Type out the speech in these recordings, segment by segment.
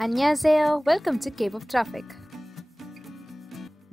Annyeonghaseyo, welcome to K-pop Traffic.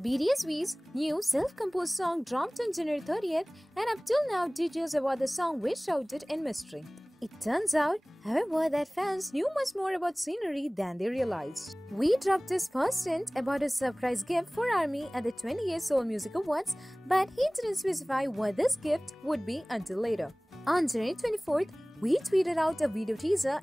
BTS's new self-composed song dropped on January 30th and up till now details about the song were shrouded in mystery. It turns out, however, that fans knew much more about scenery than they realized. V dropped his first hint about a surprise gift for ARMY at the 28th Seoul Music Awards, but he didn't specify what this gift would be until later. On January 24th, V tweeted out a video teaser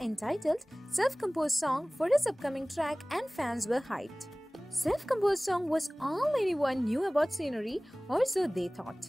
entitled Self-Composed Song for his upcoming track and fans were hyped. Self-composed song was all anyone knew about scenery or so they thought.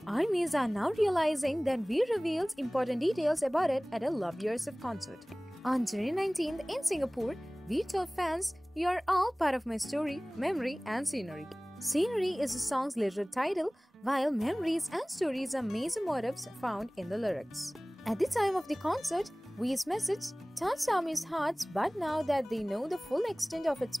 Armies are now realizing that V revealed important details about it at a Love Yourself concert. On January 19th in Singapore, V told fans, You're all part of my story, memory, and scenery. Scenery is the song's literal title, while memories and stories are major motifs found in the lyrics. At the time of the concert, V's message touched Army's hearts, but now that they know the full extent of its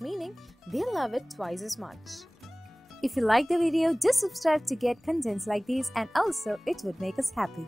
meaning, they love it twice as much. If you like the video, just subscribe to get contents like these and also it would make us happy.